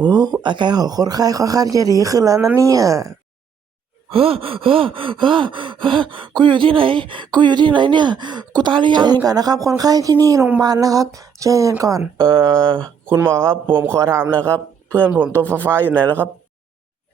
โอ้อาการของคนไข้ค่อนข้างจะดีขึ้นแล้วนะเนี่ยเฮ้อเฮ้อเฮ้อเฮ้อกูอยู่ที่ไหน กูอยู่ที่ไหนเนี่ย กูตายหรือยังใจเย็นก่อนนะครับ คนไข้ที่นี่โรงพยาบาลนะครับใจเย็นก่อน เอ่อ คุณหมอครับ ผมขอถามนะครับ เพื่อนผมตัวฟ้าๆอยู่ไหนแล้วครับ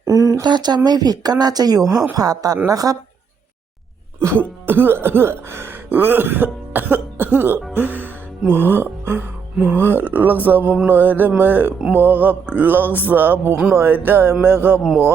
อืม ถ้าจะไม่ผิดก็น่าจะอยู่ห้องผ่าตัดนะครับ หมอ หมอรักษาผมหน่อยได้ไหมหมอครับรักษาผมหน่อยได้ไหมครับหมอ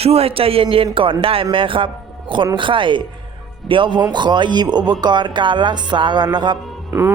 ช่วยใจเย็นๆก่อนได้ไหมครับ คนไข้ เดี๋ยวผมขอหยิบอุปกรณ์การรักษาก่อนนะครับ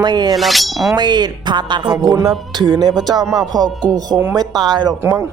นี่นะมีดผ่าตัดของผมนับถือในพระเจ้ามากพอกูคงไม่ตายหรอกมั้ง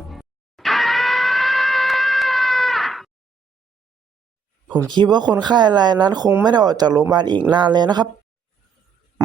ผมคิดว่าคนไข้รายนั้นคงไม่ได้ออกจากโรงพยาบาลอีกนานเลยนะครับ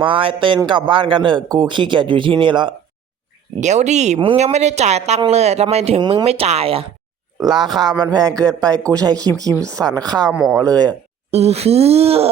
มาไอ้เต้นกลับบ้านกันเถอะกูขี้เกียจอยู่ที่นี่แล้ว เดี๋ยวดิมึงยังไม่ได้จ่ายตังค์เลยทำไมถึงมึงไม่จ่ายอะ ราคามันแพงเกินไปกูใช้ครีมครีมสันค่าหมอเลยอะอือฮือ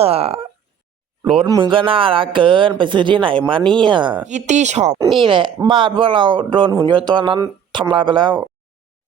รถมึงก็น่ารักเกินไปซื้อที่ไหนมาเนี่ยคิตตี้ช็อปนี่แหละ บ้านพวกเราโดนหุ่นยนต์ตัวนั้นทำลายไปแล้ว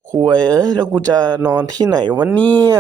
คุยเอ้ยแล้วกูจะนอนที่ไหนวะเนี่ย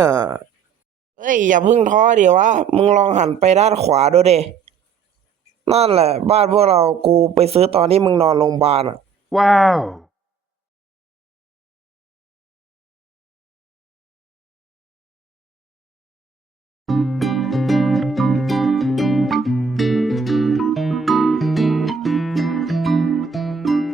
เอ้ย อย่าเพึ่งท้อเดี๋ยววะ มึงลองหันไปด้านขวาดูเด นั่นแหละ บ้านพวกเรากูไปซื้อตอนที่มึงนอนโรงพยาบาลอะ ว้าว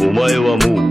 お前はもう